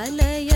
ஆலய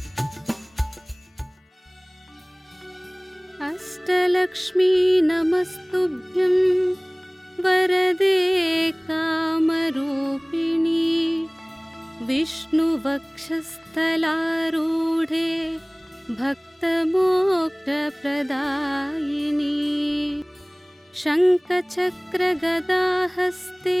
शङ्खचक्रगदाहस्ते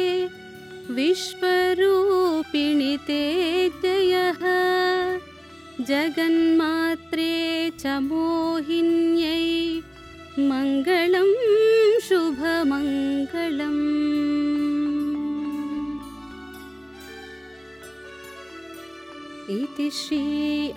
विश्वरूपिणि ते जयः। जगन्मात्रे च मोहिन्यै मङ्गलं शुभमङ्गलम्। इति श्री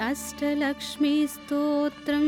अष्टलक्ष्मीस्तोत्रं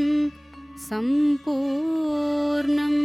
सम्पूर्णम्।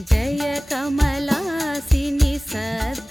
जय कमलासिनि सत्।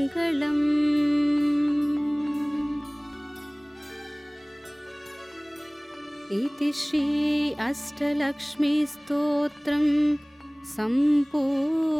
शुभमङ्गलम् इति श्री अष्टलक्ष्मीस्तोत्रं सम्पूर्णम्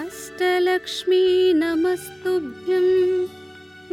अष्टलक्ष्मी नमस्तुभ्यं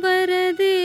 वरदे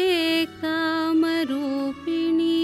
कामरूपिणि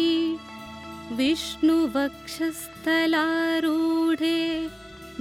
विष्णुवक्षस्थलारूढे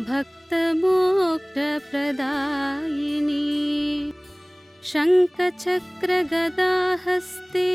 भक्तमोक्षप्रदायिनी शङ्खचक्रगदाहस्ते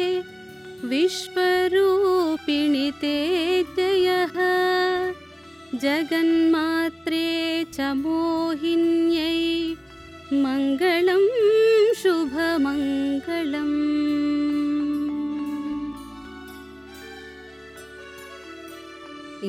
विश्वरूपिणि ते जयः जगन्मात्रे च मोहिन्यै मङ्गलं शुभमङ्गलम्।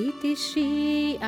इति श्री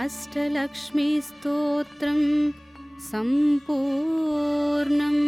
अष्टलक्ष्मीस्तोत्रं सम्पूर्णम्